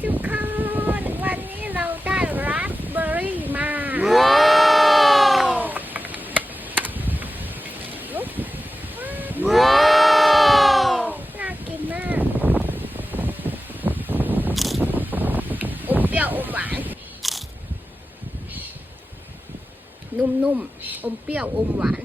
ทุกคน วันนี้เราได้ราสเบอร์รี่มาว้าวว้าวน่ากินมากอมเปรี้ยวอมหวาน นุ่มๆ อมเปรี้ยวอมหวาน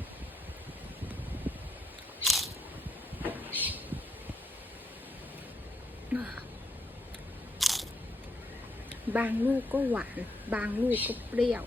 บางลูกก็หวาน บางลูกก็เปรี้ยว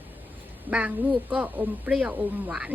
บางลูกก็อมเปรี้ยวอมหวาน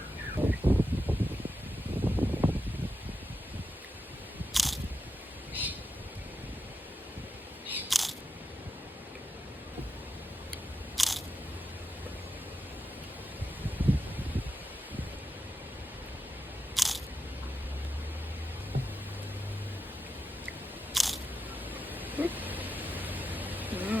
อืม